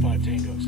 five tangos.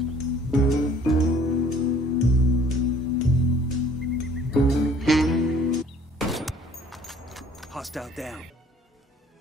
Hostile down.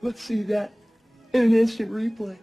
Let's see that in an instant replay.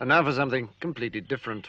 And now for something completely different.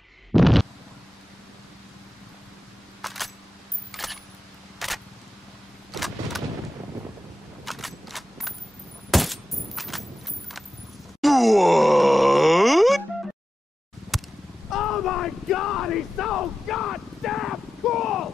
Oh my god, he's so goddamn cool!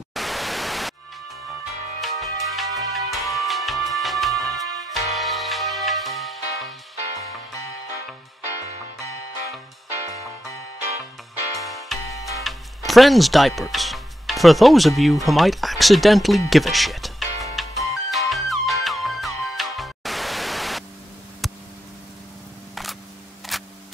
Friends diapers. For those of you who might accidentally give a shit.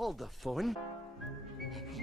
Hold the phone.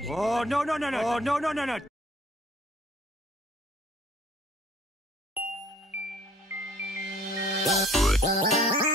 Oh, no, no, no, no. Oh, no, no, no, no. Hey,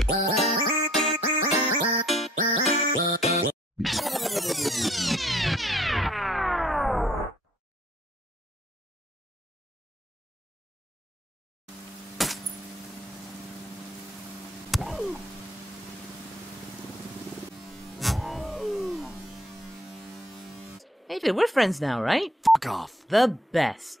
dude, we're friends now, right? Fuck off. The best.